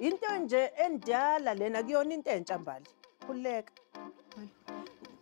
into nje endala lena kuyona into entsha mbali. Khululeka.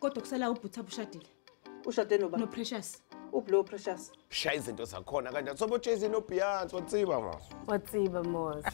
Kodwa kusala ubhuthi abushadile ushade noba? No-precious ublow precious? Shaya izinto zakhona kanjani sobo jay-z nobeyonce watsiba mos watsiba mos.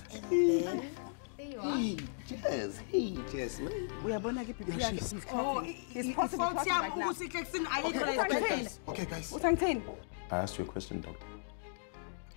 Hey, Jazz, hey, Jazz, man. uyabona ke ibhibhi yakhe? Oh, He's possibly ifault possibly yami right now. ukuthi Jackson ayikho la Okay, esibhedlela. Okay, guys. uthi angithini I asked you a question, doctor.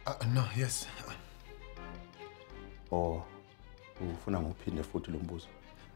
Uh, no, yes. Or ufuna ngiphinde futhi lo mbuzo?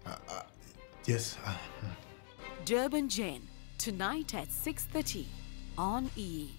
Ah, ah, yes. Uh, Durban Gen, tonight at 6.30 on E!